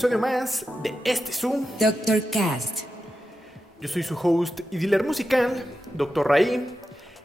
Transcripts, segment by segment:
Episodio más de este Zoom. Dr. Cast. Yo soy su host y dealer musical, Dr. Raí,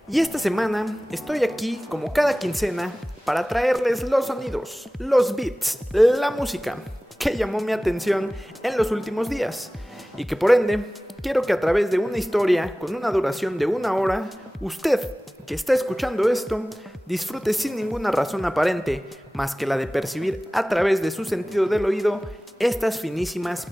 y esta semana estoy aquí como cada quincena para traerles los sonidos, los beats, la música que llamó mi atención en los últimos días y que por ende quiero que a través de una historia con una duración de una hora, usted que está escuchando esto disfrute sin ninguna razón aparente más que la de percibir a través de su sentido del oído estas finísimas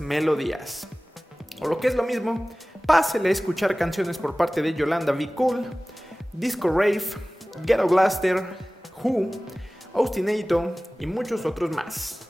melodías. O lo que es lo mismo, pásele a escuchar canciones por parte de Yolanda V. Cool, Disco Rave, Ghetto Blaster, Who, Austinato y muchos otros más.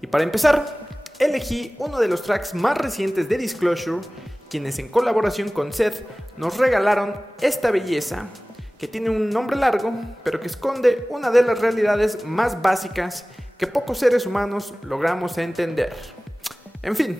Y para empezar, elegí uno de los tracks más recientes de Disclosure, quienes en colaboración con Seth nos regalaron esta belleza que tiene un nombre largo, pero que esconde una de las realidades más básicas que pocos seres humanos logramos entender. En fin,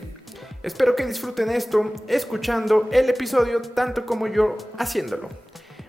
espero que disfruten esto escuchando el episodio tanto como yo haciéndolo.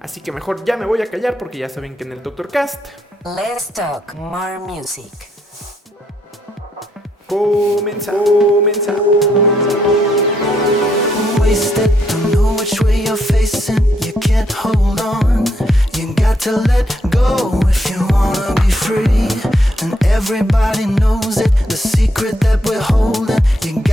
Así que mejor ya me voy a callar porque ya saben que en el Doctor Cast Let's talk more music. comienza, comienza.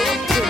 cook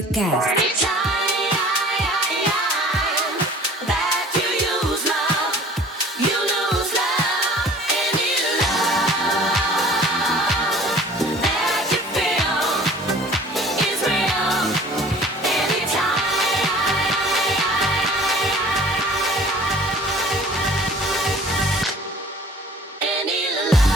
Dr.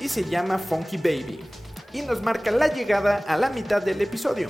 Y se llama Funky Baby. Y nos marca la llegada a la mitad del episodio.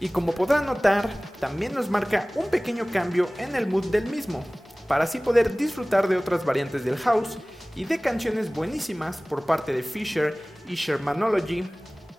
Y como podrán notar, también nos marca un pequeño cambio en el mood del mismo, para así poder disfrutar de otras variantes del house y de canciones buenísimas por parte de Fisher y Shermanology,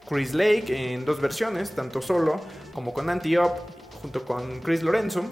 Chris Lake en dos versiones, tanto solo como con Anti-Up junto con Chris Lorenzo,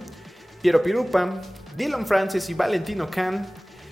Piero Pirupa, Dylan Francis y Valentino Khan,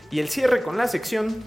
y el cierre con la sección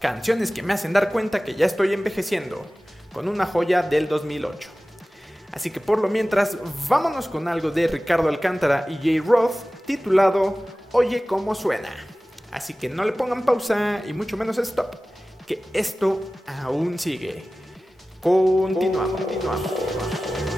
Canciones que me hacen dar cuenta que ya estoy envejeciendo, con una joya del 2008. Así que por lo mientras, vámonos con algo de Ricardo Alcántara y Jay Roth titulado Oye cómo suena. Así que no le pongan pausa y mucho menos stop, que esto aún sigue. Continuamos, continuamos.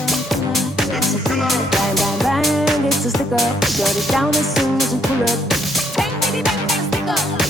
Bang, bang, bang, it's a stick up. Shut it down as soon as we pull up. Bang, bang, bang, stick up.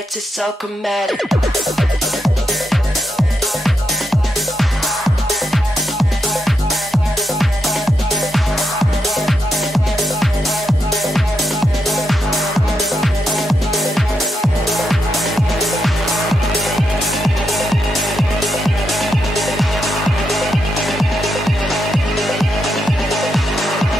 Lights, it's all chromatic.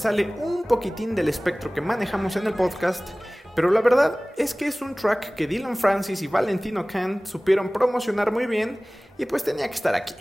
Sale un poquitín del espectro que manejamos en el podcast, pero la verdad es que es un track que Dylan Francis y Valentino Kant supieron promocionar muy bien y pues tenía que estar aquí.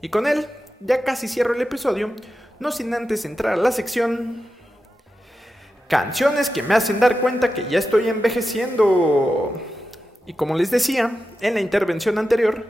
Y con él, ya casi cierro el episodio, no sin antes entrar a la sección Canciones que me hacen dar cuenta que ya estoy envejeciendo. Y como les decía en la intervención anterior,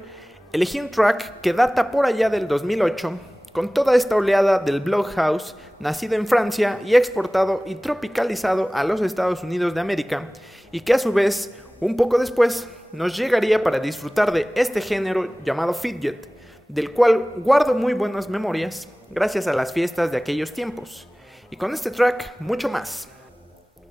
elegí un track que data por allá del 2008, con toda esta oleada del House, nacido en Francia y exportado y tropicalizado a los Estados Unidos de América, y que a su vez, un poco después, nos llegaría para disfrutar de este género llamado Fidget, del cual guardo muy buenas memorias gracias a las fiestas de aquellos tiempos. Y con este track, mucho más.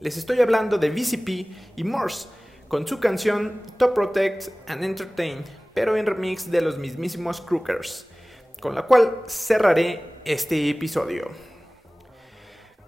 Les estoy hablando de VCP y Morse, con su canción Top Protect and Entertain, pero en remix de los mismísimos Crookers, con la cual cerraré este episodio.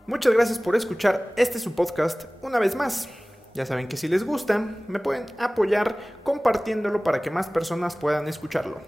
Muchas gracias por escuchar este su podcast una vez más. Ya saben que si les gusta, me pueden apoyar compartiéndolo para que más personas puedan escucharlo.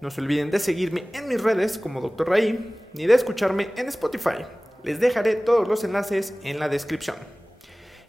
No se olviden de seguirme en mis redes como Dr. Raí, ni de escucharme en Spotify. Les dejaré todos los enlaces en la descripción.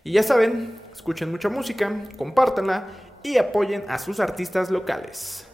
Y ya saben, escuchen mucha música, compártanla y apoyen a sus artistas locales.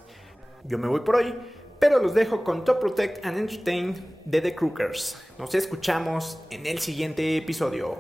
Yo me voy por hoy, pero los dejo con Top Protect and Entertain de The Crookers. Nos escuchamos en el siguiente episodio.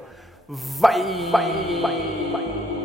Bye. bye, bye, bye.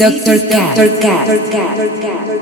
Dr. Cat. Dr. Cat. Dr. Cat. Dr. Cat.